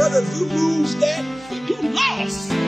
But if you lose that, you lost.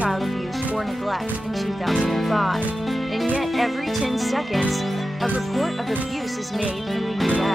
Child abuse or neglect in 2005, and yet every 10 seconds, a report of abuse is made in the U.S.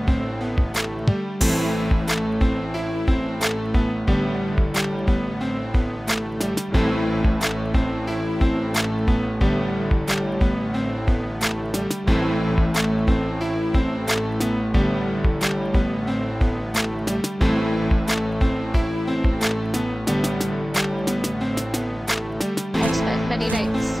many nights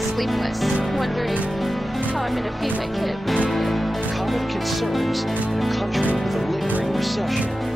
sleepless, wondering how I'm going to feed my kid. common concerns in a country with a lingering recession.